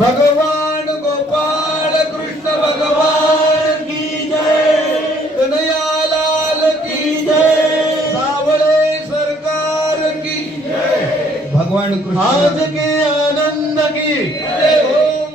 भगवान गोपाल कृष्ण भगवान की जय। कन्हैयालाल की जय। सावळे सरकार की जय। भगवान कृष्ण। आज के आनंद की हो।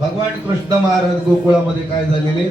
भगवान कृष्ण महाराज गोकुळामध्ये काय झालेले?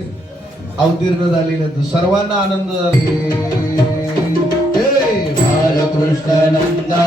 अवतीर्ण झालेले सर्वांना आनंद झाले कृष्ण नंदा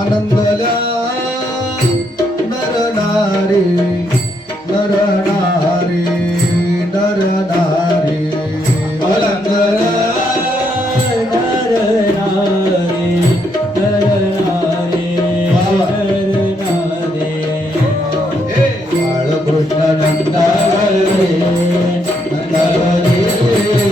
ആനന്ദലാ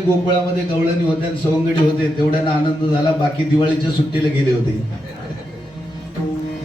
जेवढे गोकुळामध्ये गवळणी होते आणि सवंगडी होते तेवढ्यांना आनंद झाला. बाकी दिवाळीच्या सुट्टीला गेले होते.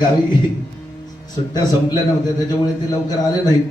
गावी सुट्ट्या संपल्या नव्हत्या त्याच्यामुळे ते लवकर आले नाहीत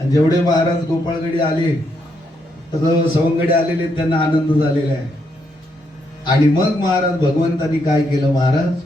आणि जेवढे महाराज गोपाळगडी आले तर सवंगडी आलेले त्यांना आनंद झालेला आहे. आणि मग महाराज भगवंतांनी काय केलं महाराज?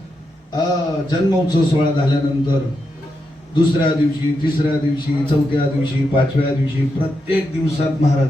अ, जन्मोत्सव सोहळा झाल्यानंतर दुसऱ्या दिवशी तिसऱ्या दिवशी चौथ्या दिवशी पाचव्या दिवशी प्रत्येक दिवसात महाराज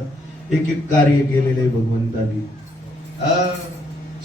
एक एक कार्य केलेले आहे भगवंतानी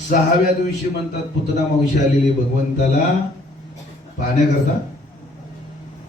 सहाव्या दिवशी म्हणतात पुतना मावशी आलेली भगवंताला पाहण्याकरता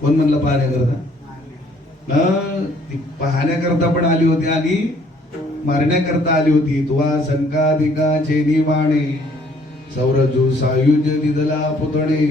कोण म्हणलं पाहण्याकरता अ, ती पाहण्याकरता पण आली होती आणि मारण्याकरता आली होती. तुवा संकाधिका चेनी बाणे सौरजू सायुज्य दिदला पुतणे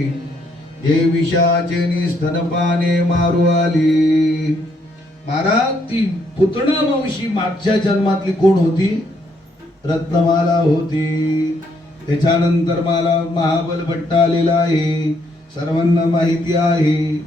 हे विषाचेनी स्तनपाने मारू आली. महाराज ती पुतणा मावशी मागच्या जन्मातली कोण होती? रत्नमाला होती. त्याच्यानंतर मला महाबल भट्ट आलेला आहे. सर्वांना माहिती आहे.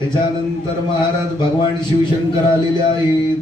त्याच्यानंतर महाराज भगवान शिवशंकर आलेले आहेत.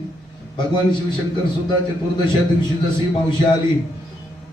भगवान शिवशंकर सुद्धा चतुर्दशा दिवशी जशी मावशी आली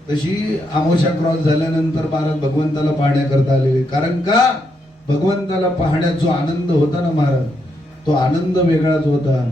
तशी आमोशा क्रॉस झाल्यानंतर महाराज भगवंताला पाहण्याकरता आलेले. कारण का? भगवंताला पाहण्यात जो आनंद होता ना महाराज तो आनंद वेगळाच होता.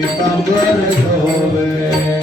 પીતાંબર ધોવે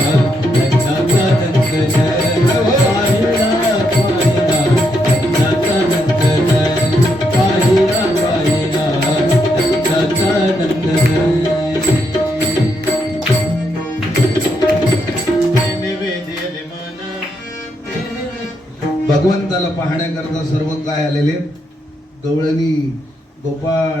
गोपाळ.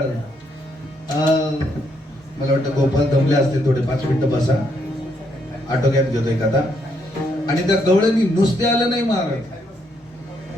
मला वाटतं गोपाळ दमले असतील थोडे पाच मिनिटं बसा. आटोक्यात घेतो एक आता. आणि त्या गवळ्यांनी नुसते आलं नाही महाराज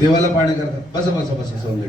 देवाला पाणी करतात. बसा बसा बसा सवलडी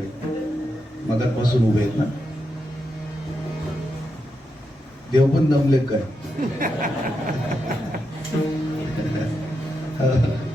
मगात बसून उभे आहेत ना. देव पण दमले काय?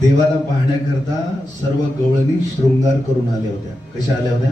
देवाला पाहण्याकरता सर्व गवळणी शृंगार करून आल्या होत्या. कशा आल्या होत्या?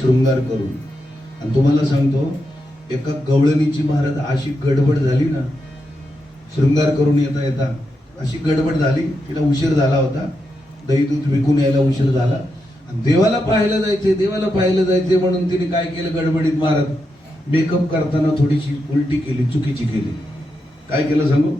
शृंगार करून. आणि तुम्हाला सांगतो एका गवळणीची महाराज अशी गडबड झाली ना शृंगार करून येता येता अशी गडबड झाली तिला उशीर झाला होता. दही दूध विकून यायला उशीर झाला. आणि देवाला पाहायला जायचे देवाला पाहायला जायचे म्हणून तिने काय केलं गडबडीत महाराज? मेकअप करताना थोडीशी उलटी केली चुकीची केली. काय केलं सांगू?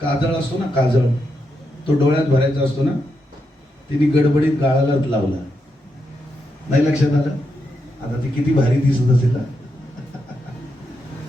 काजळ असतो ना काजळ. तो डोळ्यात भरायचा असतो ना तिने गडबडीत गाळालाच लावला. नाही लक्षात आलं? आता ती किती भारी दिसत असेल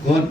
कोण?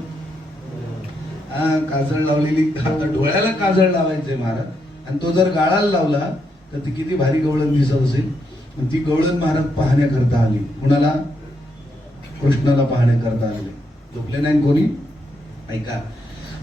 हा काजळ लावलेली आता डोळ्याला काजळ लावायचंय महाराज. आणि तो जर गाळाला लावला तर ती किती भारी गवळण दिसत असेल. आणि ती गवळण महाराज पाहण्याकरता आली. कुणाला? कृष्णाला पाहण्याकरता आले. झोपले नाही कोणी? ऐका.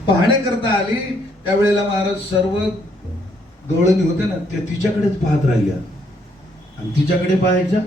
पाहण्याकरता आली. त्यावेळेला महाराज सर्व गवळणी होते ना त्या तिच्याकडेच पाहत राहिल्या. आणि तिच्याकडे पाहायच्या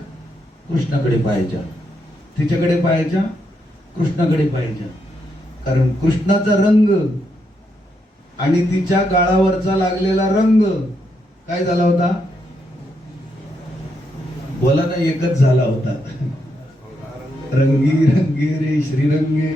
कृष्णाकडे पाहायच्या. तिच्याकडे पाहायच्या कृष्णाकडे पाहायच्या. कारण कृष्णाचा रंग आणि तिच्या गाळावरचा लागलेला रंग काय झाला होता? बोला ना एकच झाला होता. रंगी रंगी रे श्रीरंगे.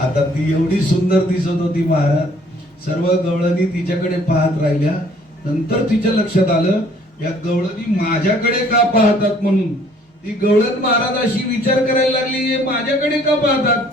आता ती एवढी सुंदर दिसत होती महाराज. सर्व गवळणी तिच्याकडे पाहत राहिल्या. नंतर तिच्या लक्षात आलं या गवळणी माझ्याकडे का पाहतात म्हणून? ती गवळण महाराज अशी विचार करायला लागली "हे माझ्याकडे का पाहतात?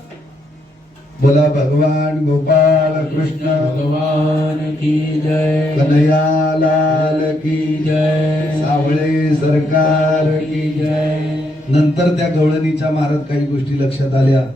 बोला भगवान गोपाल कृष्ण. भगवान की जय. कन्हैया लाल की जय. सावळे सरकार की जय. नंतर त्या गवळणीच्या महाराज काही गोष्टी लक्षात आल्या.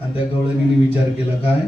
आणि त्या गवळणीने विचार केला काय?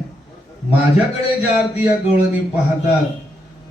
माझ्याकडे ज्या अर्थी या गवळणी पाहतात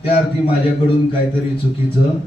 त्या अर्थी माझ्याकडून काहीतरी चुकीचं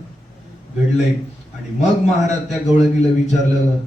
घडलंय. आणि मग महाराज त्या गवळणीला विचारलं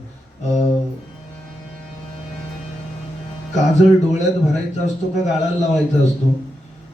काजळ डोळ्यात भरायचा असतो का गाळाला लावायचा असतो?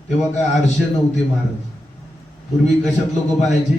तेव्हा काय आरशे नव्हते महाराज. पूर्वी कशात लोक पाहायचे?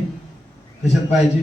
कशात पाहायचे?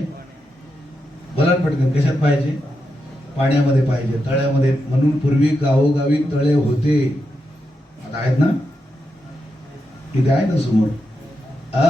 बोला पटकन कशात पाहिजे पाण्यामध्ये पाहिजे तळ्यामध्ये. म्हणून पूर्वी गावोगावी तळे होते. आता आहेत ना? तिथे आहे ना समोर? अ,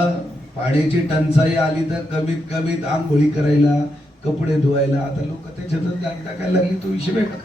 पाण्याची टंचाई आली तर कमीत कमीत आंघोळी करायला कपडे धुवायला. आता लोक त्याच्यातच गाडी टाकायला लागली तो विषय वेगळा.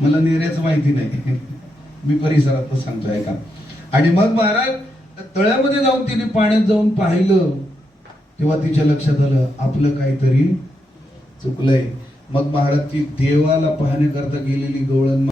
मला निर्याच माहिती नाही. मी परिसरात सांगतोय का आणि मग महाराज तळ्यामध्ये जाऊन तिने पाण्यात जाऊन पाहिलं. तेव्हा तिच्या लक्षात आलं आपलं काहीतरी चुकलंय. मग महाराज ती देवाला पाहण्याकरता गेलेली गवळण